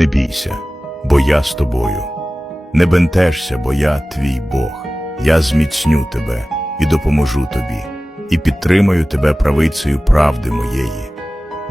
Не бійся, бо я з тобою. Не бентежся, бо я твій Бог. Я зміцню тебе і допоможу тобі, і підтримаю тебе правицею правди моєї.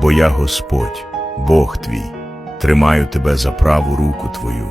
Бо я Господь, Бог твій, тримаю тебе за праву руку твою.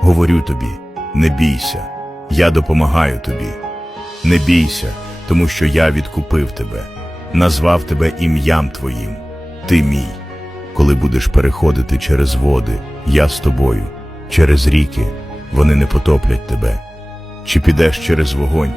Говорю тобі, не бійся, я допомагаю тобі. Не бійся, тому що я відкупив тебе, назвав тебе ім'ям твоїм, ти мій. Коли будеш переходити через води, я з тобою, через ріки, вони не потоплять тебе. Чи підеш через вогонь,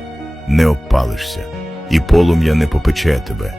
не обпалишся, і полум'я не попече тебе,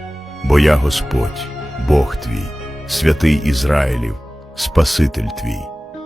бо я Господь, Бог твій, святий Ізраїлів, Спаситель твій,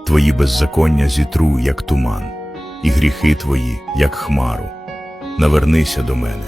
твої беззаконня зітру, як туман, і гріхи твої, як хмару. Навернися до мене,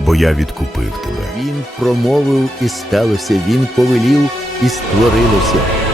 бо я відкупив тебе. Він промовив і сталося, він повелів і створилося.